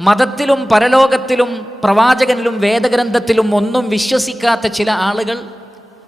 മതത്തിലും പരലോകത്തിലും പ്രവാചകനിലും വേദഗ്രന്ഥത്തിലും ഒന്നും വിശ്വസിക്കാത്ത ചില ആളുകൾ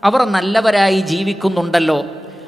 അവർ നല്ലവരായി ജീവിക്കുന്നുണ്ടല്ലോ.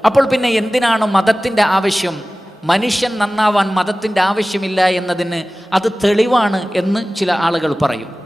അപ്പോൾ പിന്നെ എന്തിനാണ് മതത്തിന്റെ ആവശ്യം? മനുഷ്യൻ നന്നാവാൻ മതത്തിന്റെ ആവശ്യമില്ല എന്നതിന് അത് തെളിവാണ് എന്ന് ചില ആളുകൾ പറയും.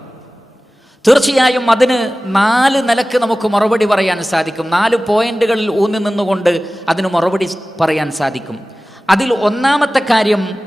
തീർച്ചയായും അതിന് നാല് നിലയ്ക്ക് നമുക്ക് മറുപടി പറയാൻ സാധിക്കും. നാല് പോയിന്റുകളിൽ ഊന്നി നിന്നുകൊണ്ട് അതിന് മറുപടി പറയാൻ സാധിക്കും. അതിൽ ഒന്നാമത്തെ കാര്യം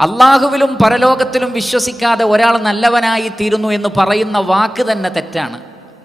അള്ളാഹുവിലും പരലോകത്തിലും വിശ്വസിക്കാതെ ഒരാൾ നല്ലവനായി തീരുന്നു എന്ന് പറയുന്ന വാക്ക് തന്നെ തെറ്റാണ്.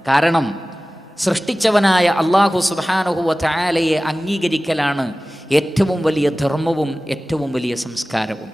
കാരണം സൃഷ്ടിച്ചവനായ അള്ളാഹു സുബാനുഹുവ ചായാലയെ അംഗീകരിക്കലാണ് ഏറ്റവും വലിയ ധർമ്മവും ഏറ്റവും വലിയ സംസ്കാരവും.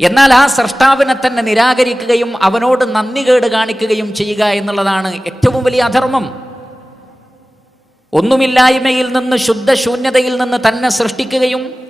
എന്നാൽ ആ സൃഷ്ടാവിനെ തന്നെ നിരാകരിക്കുകയും അവനോട് നന്ദികേട് കാണിക്കുകയും ചെയ്യുക എന്നുള്ളതാണ് ഏറ്റവും വലിയ അധർമ്മം. ഒന്നുമില്ലായ്മയിൽ നിന്ന് ശുദ്ധശൂന്യതയിൽ നിന്ന് തന്നെ സൃഷ്ടിക്കുകയും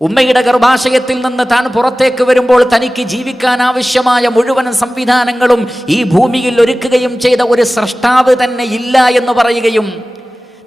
ഉമ്മയുടെ ഗർഭാശയത്തിൽ നിന്ന് താൻ പുറത്തേക്ക് വരുമ്പോൾ തനിക്ക് ജീവിക്കാൻ ആവശ്യമായ മുഴുവൻ സംവിധാനങ്ങളും ഈ ഭൂമിയിൽ ഒരുക്കുകയും ചെയ്ത ഒരു സൃഷ്ടാവ് തന്നെ ഇല്ല എന്ന് പറയുകയും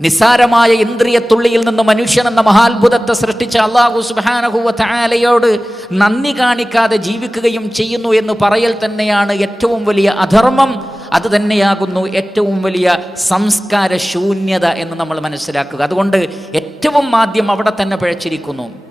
നിസ്സാരമായ ഇന്ദ്രിയത്തുള്ളിയിൽ നിന്ന് മനുഷ്യൻ എന്ന മഹാത്ഭുതത്തെ സൃഷ്ടിച്ച അള്ളാഹു സുബാനഹുവ താലയോട് നന്ദി കാണിക്കാതെ ജീവിക്കുകയും ചെയ്യുന്നു എന്ന് പറയൽ തന്നെയാണ് ഏറ്റവും വലിയ അധർമ്മം. അത് തന്നെയാകുന്നു ഏറ്റവും വലിയ സംസ്കാര ശൂന്യത എന്ന് നമ്മൾ മനസ്സിലാക്കുക. അതുകൊണ്ട് ഏറ്റവും ആദ്യം അവിടെ തന്നെ പിഴച്ചിരിക്കുന്നു.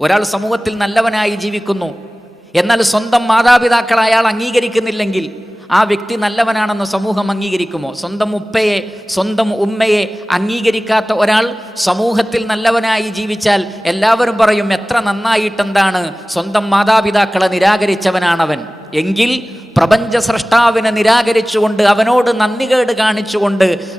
ഒരാൾ സമൂഹത്തിൽ നല്ലവനായി ജീവിക്കുന്നു. എന്നാൽ സ്വന്തം മാതാപിതാക്കൾ അയാൾ അംഗീകരിക്കുന്നില്ലെങ്കിൽ ആ വ്യക്തി നല്ലവനാണെന്ന് സമൂഹം അംഗീകരിക്കുമോ? സ്വന്തം ഉപ്പയെ സ്വന്തം ഉമ്മയെ അംഗീകരിക്കാത്ത ഒരാൾ സമൂഹത്തിൽ നല്ലവനായി ജീവിച്ചാൽ എല്ലാവരും പറയും എത്ര നന്നായിട്ടെന്താണ്? സ്വന്തം മാതാപിതാക്കളെ നിരാകരിച്ചവനാണവൻ. എങ്കിൽ പ്രപഞ്ച സൃഷ്ടാവിനെ നിരാകരിച്ചുകൊണ്ട് അവനോട് നന്ദികേട് കാണിച്ചുകൊണ്ട്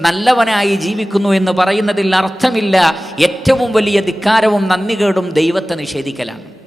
നല്ലവനായി ജീവിക്കുന്നു എന്ന് പറയുന്നതിൽ അർത്ഥമില്ല. ഏറ്റവും വലിയ ധിക്കാരവും നന്ദികേടും ദൈവത്തെ നിഷേധിക്കലാണ്.